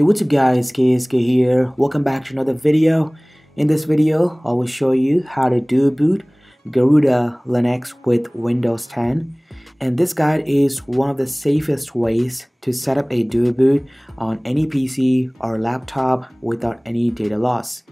Hey what's up guys, KSK here. Welcome back to another video. In this video, I will show you how to dual boot Garuda Linux with Windows 10. And this guide is one of the safest ways to set up a dual boot on any PC or laptop without any data loss.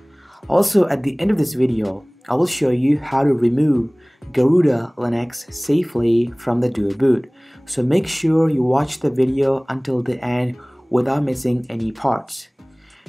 Also at the end of this video, I will show you how to remove Garuda Linux safely from the dual boot. So make sure you watch the video until the end without missing any parts.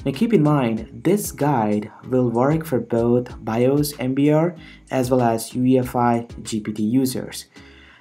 Now keep in mind, this guide will work for both BIOS MBR as well as UEFI GPT users,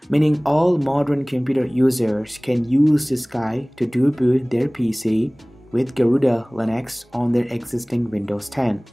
meaning all modern computer users can use this guide to dual boot their PC with Garuda Linux on their existing Windows 10.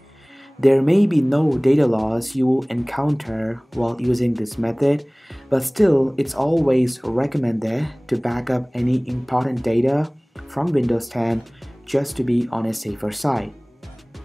There may be no data loss you will encounter while using this method, but still it's always recommended to back up any important data from Windows 10 just to be on a safer side.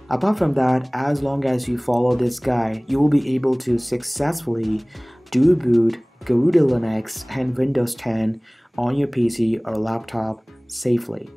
Apart from that, as long as you follow this guide, you will be able to successfully dual boot Garuda Linux and Windows 10 on your PC or laptop safely.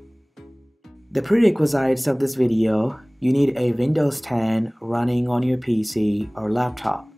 The prerequisites of this video you need a Windows 10 running on your PC or laptop.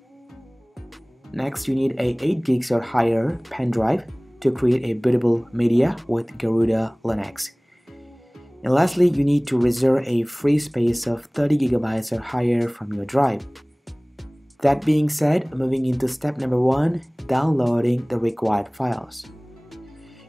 Next, you need a 8 gigs or higher pen drive to create a bootable media with Garuda Linux. And lastly, you need to reserve a free space of 30 gigabytes or higher from your drive. That being said, moving into step number one, downloading the required files.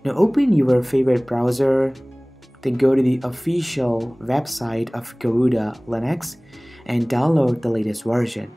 Now open your favorite browser then go to the official website of Garuda Linux and download the latest version.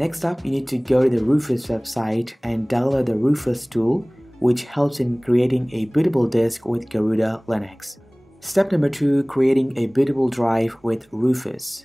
Next up, you need to go to the Rufus website and download the Rufus tool which helps in creating a bootable disk with Garuda Linux. Step number 2 Creating a bootable drive with Rufus.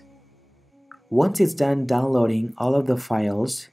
Once it's done downloading all of the files,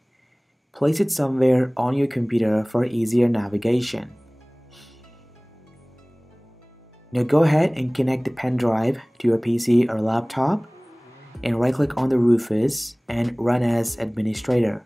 place it somewhere on your computer for easier navigation. Now go ahead and connect the pen drive to your PC or laptop and right click on the Rufus and run as administrator.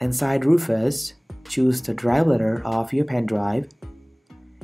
Inside Rufus, choose the drive letter of your pen drive.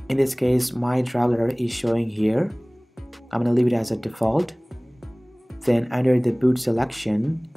In this case, my drive letter is showing here. I'm going to leave it as a default. Then under the boot selection,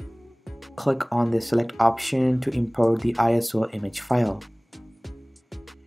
click on the select option to import the ISO image file.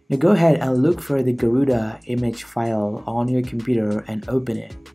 Now go ahead and look for the Garuda image file on your computer and open it.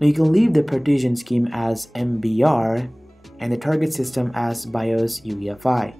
Now you can leave the partition scheme as MBR and the target system as BIOS UEFI.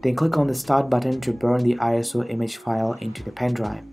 Then click on the start button to burn the ISO image file into the pen drive.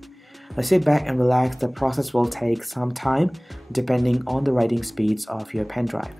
Now sit back and relax, the process will take some time depending on the writing speeds of your pen drive.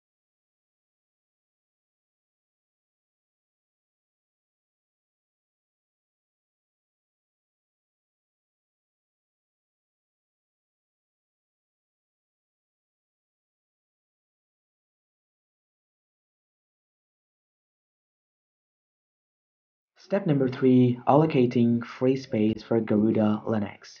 Step number three, allocating free space for Garuda Linux.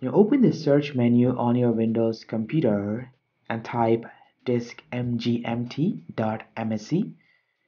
You open the search menu on your Windows computer and type diskmgmt.msc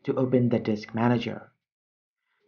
to open the disk manager.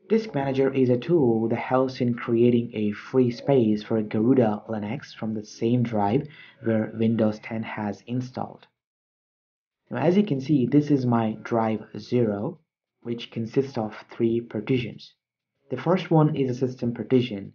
Disk Manager is a tool that helps in creating a free space for Garuda Linux from the same drive where Windows 10 has installed. Now, as you can see, this is my drive 0 which consists of three partitions. The first one is a system partition,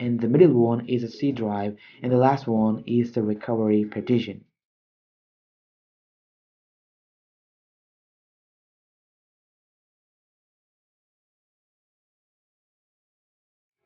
and the middle one is a C drive, and the last one is the recovery partition.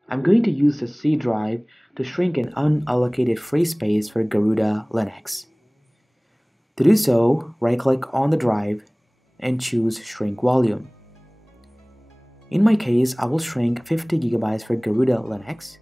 I'm going to use the C drive to shrink an unallocated free space for Garuda Linux. To do so, right-click on the drive and choose Shrink Volume. In my case, I will shrink 50 GB for Garuda Linux.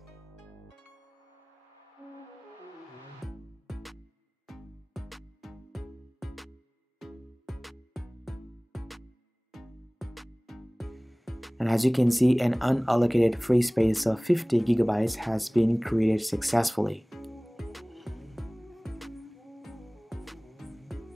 And as you can see, an unallocated free space of 50 GB has been created successfully.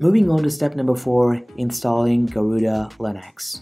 Moving on to step number 4, installing Garuda Linux.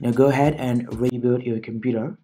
Now go ahead and reboot your computer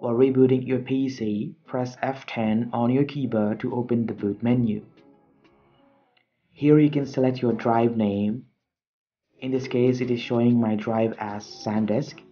While rebooting your PC, press F10 on your keyboard to open the boot menu. Here you can select your drive name. In this case, it is showing my drive as SanDisk.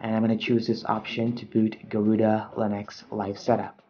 And I'm going to choose this option to boot Garuda Linux Live Setup.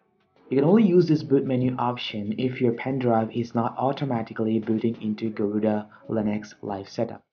You can only use this boot menu option if your pen drive is not automatically booting into Garuda Linux Live Setup.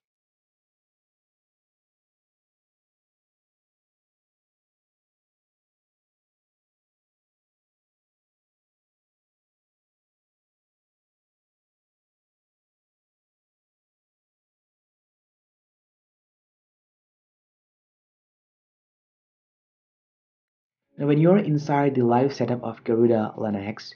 Now when you're inside the live setup of Garuda Linux,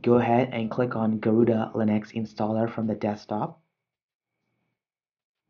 go ahead and click on Garuda Linux installer from the desktop.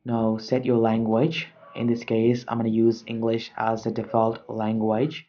Now set your language. In this case, I'm going to use English as the default language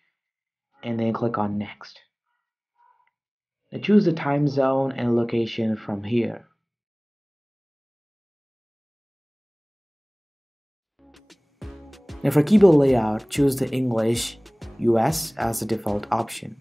and then click on next. Now choose the time zone and location from here. Now for keyboard layout, choose the English US as the default option.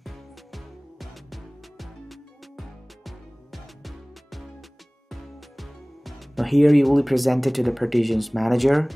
Now here you will be presented to the partitions manager.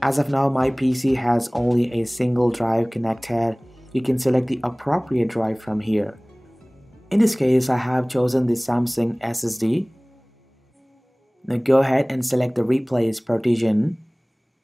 As of now my PC has only a single drive connected. You can select the appropriate drive from here. In this case I have chosen the Samsung SSD. Now go ahead and select the replace partition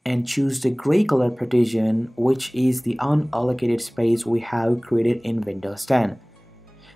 and choose the gray color partition which is the unallocated space we have created in Windows 10.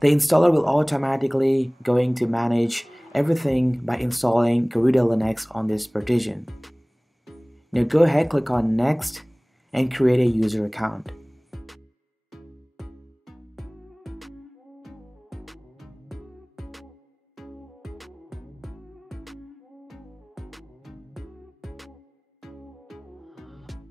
The installer will automatically going to manage everything by installing Garuda Linux on this partition. Now go ahead click on next and create a user account.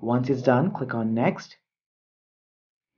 Once it's done, click on next.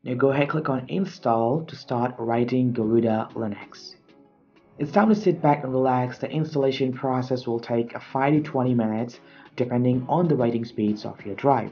Now go ahead click on install to start writing Garuda Linux. It's time to sit back and relax. The installation process will take 5 to 20 minutes depending on the writing speeds of your drive.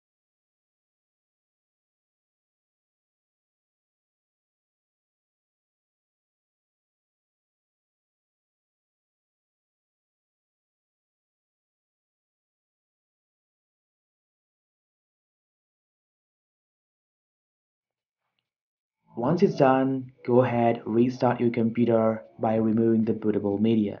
Once it's done, go ahead restart your computer by removing the bootable media.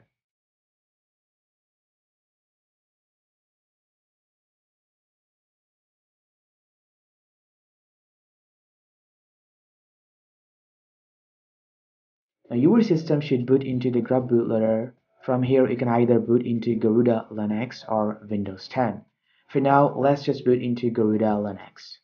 Now your system should boot into the grub bootloader. From here you can either boot into Garuda Linux or Windows 10. For now, let's just boot into Garuda Linux.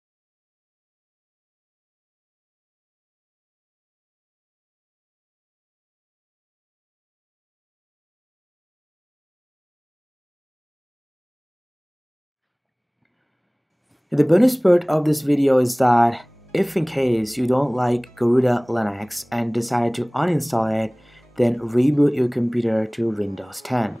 The bonus part of this video is that if in case you don't like Garuda Linux and decide to uninstall it, then reboot your computer to Windows 10.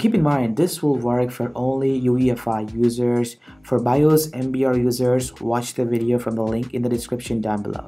Keep in mind, this will work for only UEFI users. For BIOS MBR users, watch the video from the link in the description down below.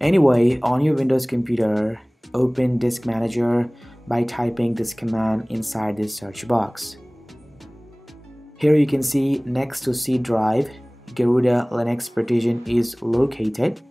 Anyway, on your Windows computer, open Disk Manager by typing this command inside this search box. Here you can see next to C drive, Garuda Linux partition is located.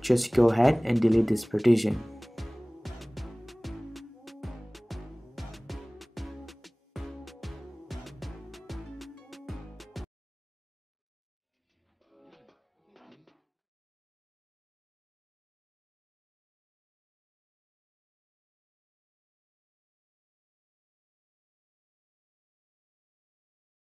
Just go ahead and delete this partition.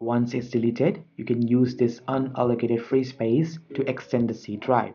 Once it's deleted, you can use this unallocated free space to extend the C drive.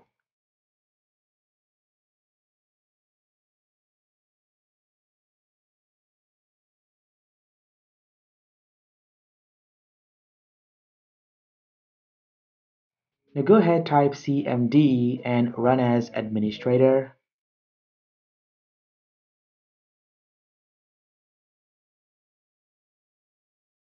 Now go ahead type cmd and run as administrator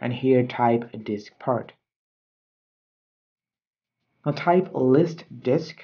and here type diskpart. Now type list disk.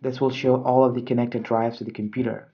This will show all of the connected drives to the computer.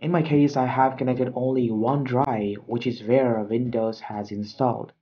In my case, I have connected only one drive, which is where Windows has installed.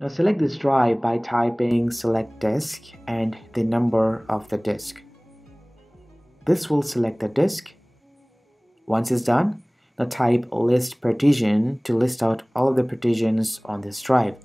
Now select this drive by typing select disk and the number of the disk. This will select the disk once it's done, now type list partition to list out all of the partitions on this drive.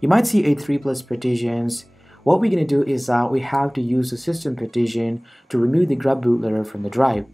You might see a 3 plus partitions. What we're going to do is that we have to use the system partition to remove the grub bootloader from the drive.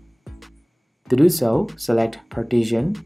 To do so, select partition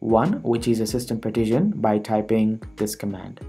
1 which is a system partition by typing this command.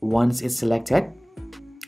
Once it's selected,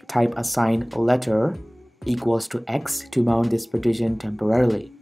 type assign letter equals to x to mount this partition temporarily.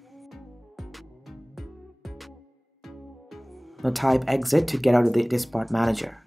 Now type exit to get out of the Diskpart Manager.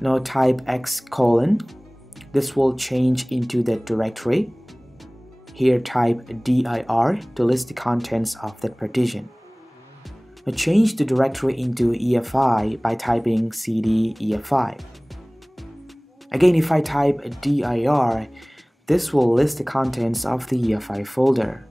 Now type x colon. This will change into the directory. Here type dir to list the contents of that partition. Now change the directory into EFI by typing cd EFI. Again, if I type dir, this will list the contents of the EFI folder.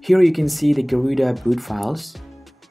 Here you can see the Garuda boot files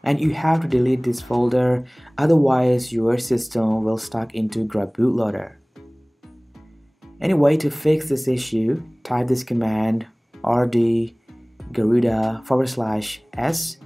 and you have to delete this folder otherwise your system will stuck into grub bootloader. Anyway, to fix this issue, type this command rd garuda forward slash s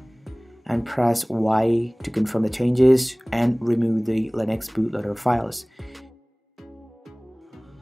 and press Y to confirm the changes and remove the Linux bootloader files.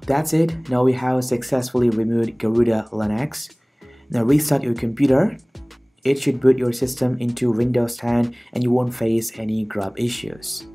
That's it, now we have successfully removed Garuda Linux. Now restart your computer. It should boot your system into Windows 10 and you won't face any grub issues.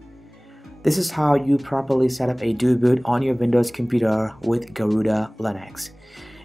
This is how you properly set up a dual boot on your Windows computer with Garuda Linux.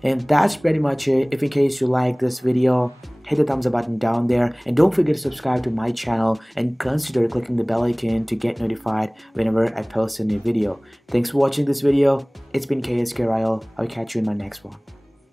And that's pretty much it. If in case you like this video, hit the thumbs up button down there and don't forget to subscribe to my channel and consider clicking the bell icon to get notified whenever I post a new video. Thanks for watching this video. It's been KSK I'll catch you in my next one.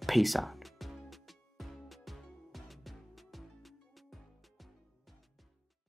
Peace out.